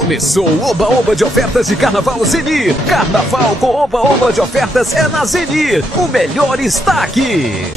Começou o Oba Oba de ofertas de Carnaval Zenir. Carnaval com Oba Oba de ofertas é na Zenir. O melhor está aqui.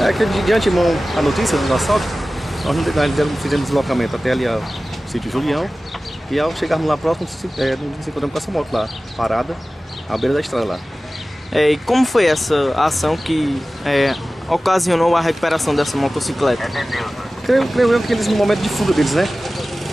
É que de, de antemão a notícia do assalto, nós não nós fizemos deslocamento até ali ao sítio Julião e ao chegarmos lá próximo, é, nos encontramos com essa moto lá, parada, à beira da estrada lá. É, e como foi essa ação que é, ocasionou a recuperação dessa motocicleta? Creio, creio eu que eles no momento de fuga deles, né?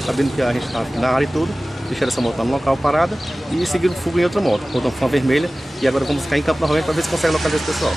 Sabendo que a gente estava aqui na área e tudo, deixaram essa moto no local parada e seguiram fuga em outra moto, outra uma vermelha, e agora vamos ficar em campo novamente para ver se consegue localizar esse pessoal.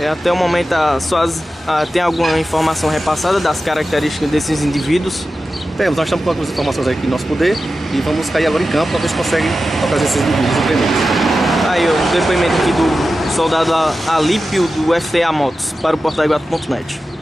É, até o momento, a, suas, a, tem alguma informação repassada das características desses indivíduos? Temos, nós estamos com algumas informações aqui no nosso poder e vamos cair agora em campo para ver se consegue localizar esses indivíduos. Aí, o depoimento aqui do soldado Alípio do FTA Motos para o portaiguato.net.